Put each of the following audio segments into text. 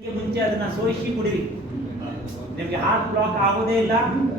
ಮುಂಚೆ ಅದನ್ನ ಸೋಯಿಸಿ ಕುಡಿರಿ. ನಿಮಗೆ ಹಾರ್ಟ್ ಬ್ಲಾಕ್ ಆಗೋದೇ ಇಲ್ಲ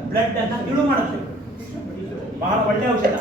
ಬ್ಲಡ್ ಅನ್ನ ತಿಳು ಮಾಡುತ್ತೆ. ಬಹಳ ಒಳ್ಳೆ ಔಷಧ.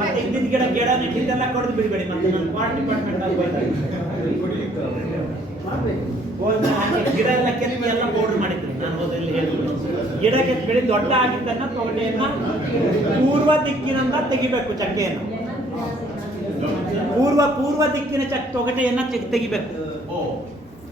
ಮತ್ತೆ ಹಿಂದಿನ ಗಿಡ ಗಿಡ ನೆಟ್ಟಿದ್ದೆಲ್ಲ ಕೊಡದು ಬಿಡಬೇಡಿ, ಮತ್ತೆ ನಾನು ಕ್ವಾರ್ಟ್ ಡಿಪಾರ್ಟ್ಮೆಂಟ್ ಅಲ್ಲಿ ಬರ್ತಾರೆ ಗಿಡ ಎಲ್ಲ ಕೆತ್ತಿ ಎಲ್ಲ ಬೋರ್ಡ್ ಮಾಡಿದ್ರು ನಾನು ಹೋದಲ್ಲಿ ಗಿಡ ಕೆತ್ತಿ ಬೆಳಿ ದೊಡ್ಡ ಆಗಿದ್ದನ್ನ ತೊಗಟೆಯನ್ನ ಪೂರ್ವ ದಿಕ್ಕಿನಿಂದ ತೆಗಿಬೇಕು ಚಕ್ಕೆಯನ್ನು. ಪೂರ್ವ ಪೂರ್ವ ದಿಕ್ಕಿನ ಚಕ್ ತೊಗಟೆಯನ್ನ ತೆಗಿಬೇಕು.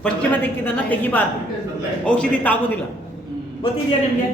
ಪಶ್ಚಿಮ ದಿಕ್ಕಿನನ್ನ ತೆಗಿಬಾರ್ದು. ಔಷಧಿ ತಾಗುದಿಲ್ಲ. ಗೊತ್ತಿದೆಯಾ ನಿಮ್ಗೆ?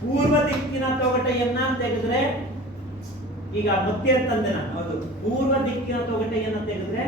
ಪೂರ್ವ ದಿಕ್ಕಿನ ತೊಗಟೆಯನ್ನ ತೆಗೆದ್ರೆ ಈಗ ಮತ್ತೆ ಅಂತಂದೆ ಹೌದು. ಪೂರ್ವ ದಿಕ್ಕಿನ ತೊಗಟೆಯನ್ನ ತೆಗೆದ್ರೆ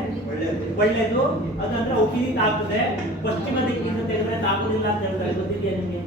ಒಳ್ಳೇದು. ಅದಂದ್ರೆ ಔಷಧಿ ತಾಗ್ತದೆ. ಪಶ್ಚಿಮ ದಿಕ್ಕಿನ ತೆಗೆದ್ರೆ ತಾಗೋದಿಲ್ಲ ಅಂತ ಹೇಳ್ತಾರೆ. ಗೊತ್ತಿದೆಯಾ ನಿಮಗೆ?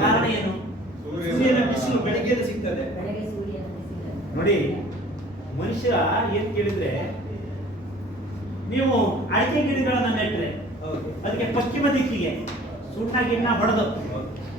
ಕಾರಣ ಏನು? ಸೂರ್ಯನ ಬಿಸಿಲು ಬೆಳಿಗ್ಗೆ ಸಿಗ್ತದೆ ನೋಡಿ ಮನುಷ್ಯ ಏನ್ ಕೇಳಿದ್ರೆ ನೀವು ಅಡಿಕೆ ಗಿಡಗಳನ್ನ ನೆಟ್ರೆ ಅದಕ್ಕೆ ಪಶ್ಚಿಮ ದಿಕ್ಕಿಗೆ ಸುಣ್ಣ ಗಿಣ್ಣ ಹೊಡೆದು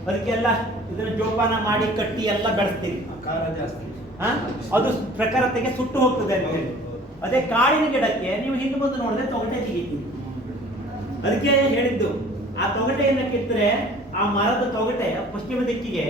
ಅದಕ್ಕೆಲ್ಲ ಇದನ್ನ ಜೋಪಾನ ಮಾಡಿ ಕಟ್ಟಿ ಎಲ್ಲ ಬೆಳೆಸ್ತೀವಿ ಖಾರ ಜಾಸ್ತಿ. ಹಾ? ಅದು ಪ್ರಖರತೆಗೆ ಸುಟ್ಟು ಹೋಗ್ತದೆ ಅಂತ ಹೇಳಿ. ಅದೇ ಕಾಳಿನ ಗಿಡಕ್ಕೆ ನೀವು ಹಿಂದೆ ಬಂದು ನೋಡಿದ್ರೆ ತೊಗಟೆ ತೆಗಿತೀವಿ ಅದಕ್ಕೆ ಹೇಳಿದ್ದು ಆ ತೊಗಟೆಯನ್ನ ಕಿತ್ತರೆ ಆ ಮರದ ತೊಗಟೆ ಪಶ್ಚಿಮ ದಿಕ್ಕಿಗೆ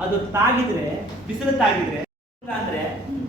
ಅದು ತಾಗಿದ್ರೆ ಬಿಸಿಲು ತಾಗಿದ್ರೆ ಅಂದ್ರೆ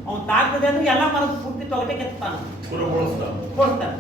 ಅವ್ನು ತಾಗ್ತದೆ ಅಂದ್ರೆ ಎಲ್ಲ ಮರದ ತೊಗಟೆ ಕೆತ್ತಾನ ಕೊಡ್ತಾನೆ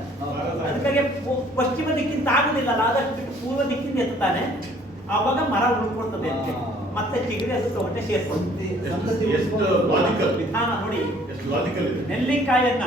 ಅದಕ್ಕಾಗಿ ಪು- ಪಶ್ಚಿಮ ದಿಕ್ಕಿಂತ ಆಗುದಿಲ್ಲ ಆದಷ್ಟು ಬಿಟ್ಟು ಪೂರ್ವ ದಿಕ್ಕಿಂದ ಎತ್ತಾನೆ ಆವಾಗ ಮರ ಉಳ್ಕೊಳ್ತದೆ ಅಂತೆ ಮತ್ತೆ ಚಿಗರಿ ಅದು ತೊಗಟೆ ಸೇರ್ಕೊಂಡು ಎಷ್ಟು ಲಾಜಿಕಲ್ ವಿಧಾನ ನೋಡಿ. ಎಷ್ಟು ಲಾಜಿಕಲ್ ಇದೆ. ನೆಲ್ಲಿಕಾಯನ್ನ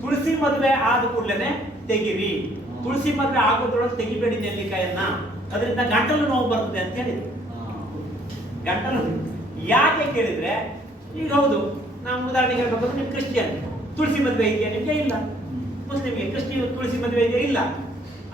ತುಳಸಿ ಮದುವೆ ಆದ ಕೂಡಲೇ ತೆಗಿರಿ. ತುಳಸಿ ಮದುವೆ ಆಗೋದ್ರೊಳಗೆ ತೆಗಿಬೇಡಿ ನೆಲ್ಲಿಕಾಯನ್ನ. ಅದರಿಂದ ಗಂಟಲು ನೋವು ಬರ್ತದೆ ಅಂತ ಹೇಳಿದ್ರು. ಗಂಟಲು ಯಾಕೆ ಕೇಳಿದ್ರೆ ಈಗ ಹೌದು ನಾವು ಉದಾಹರಣೆಗೆ ಹೇಳ್ಬೇಕಂದ್ರೆ ನೀವು ಕ್ರಿಶ್ಚಿಯನ್. ತುಳಸಿ ಮದುವೆ ಇದೆಯಾ? ನಿಮ್ಗೆ ಇಲ್ಲ. ಮುಸ್ಲಿಮ್ಗೆ ಕ್ರಿಶ್ಚಿಯನ್ ತುಳಸಿ ಮದುವೆ ಇದೆಯಾ? ಇಲ್ಲ.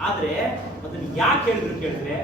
ಆದ್ರೆ ಅದನ್ನ ಯಾಕೆ ಹೇಳಿದ್ರು ಕೇಳಿದ್ರೆ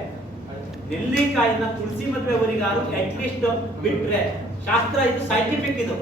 ನೆಲ್ಲಿಕಾಯಿನ ತುಳಸಿ ಮದುವೆವರಿಗಾರು ಅಟ್ಲೀಸ್ಟ್ ಬಿಟ್ರೆ ಶಾಸ್ತ್ರ ಇದು ಸೈಂಟಿಫಿಕ್ ಇದು.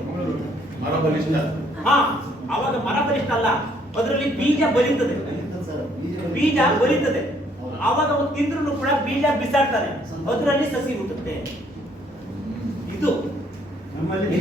ಮರ ಬಲಿಷ್ಠ ಹಾ ಅವಾಗ ಮರ ಬಲಿಷ್ಠ ಅಲ್ಲ ಅದರಲ್ಲಿ ಬೀಜ ಬಲಿತದೆ. ಬೀಜ ಬಲಿತದೆ. ಅವಾಗ ಅವ್ನು ತಿಂದ್ರು ಕೂಡ ಬೀಜ ಬಿಸಾಡ್ತಾನೆ ಅದರಲ್ಲಿ ಸಸಿ ಹುಟ್ಟುತ್ತೆ. ಇದು ನಮ್ಮಲ್ಲಿ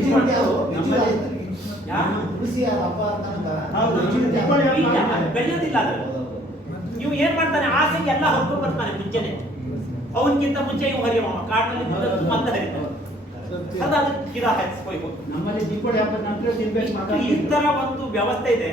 ಬೆಳೆಯೋದಿಲ್ಲ ನೀವು ಏನ್ ಮಾಡ್ತಾನೆ ಆಸೆಗೆ ಎಲ್ಲ ಹೊತ್ತು ಬರ್ತಾನೆ ಮುಂಚೆನೆ. ಅವನ್ಗಿಂತ ಮುಂಚೆ ಇವ್ ಹರಿಯವ ಕಾಡಿನಲ್ಲಿ ಮತ್ತೆ ಹರಿತಾನೆ ಗಿಡ ಈ ತರ ಒಂದು ವ್ಯವಸ್ಥೆ ಇದೆ.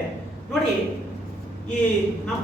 ನೋಡಿ ಈ ನಮ್ಮ